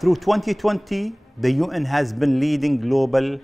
Through 2020, the UN has been leading global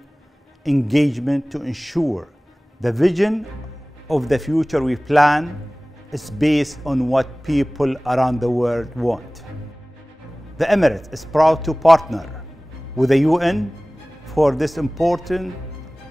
engagement to ensure the vision of the future we plan is based on what people around the world want. The Emirates is proud to partner with the UN for this important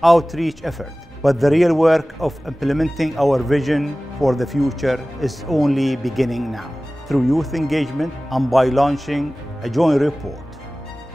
outreach effort. But the real work of implementing our vision for the future is only beginning now through youth engagement and by launching a joint report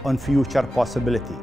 on future possibility.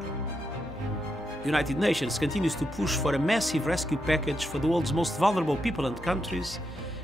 The United Nations continues to push for a massive rescue package for the world's most vulnerable people and countries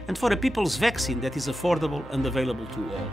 and for a people's vaccine that is affordable and available to all.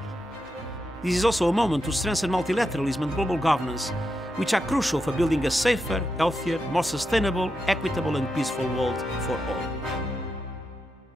This is also a moment to strengthen multilateralism and global governance, which are crucial for building a safer, healthier, more sustainable, equitable and peaceful world for all.